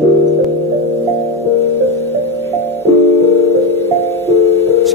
She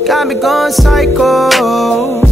got me going psycho.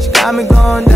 She got me going.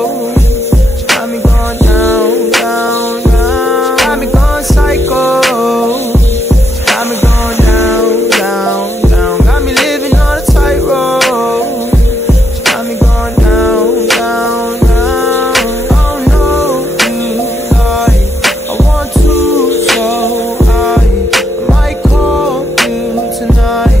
tonight.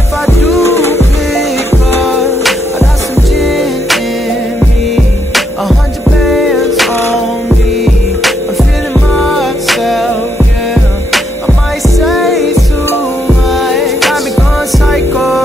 If I do pick up, I got some gin in me. A hundred bands on me. I'm feeling myself, yeah. I might say too much. Got me gone psycho.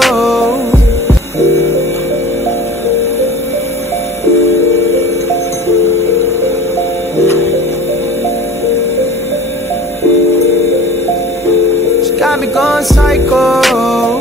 Thank got me going psycho.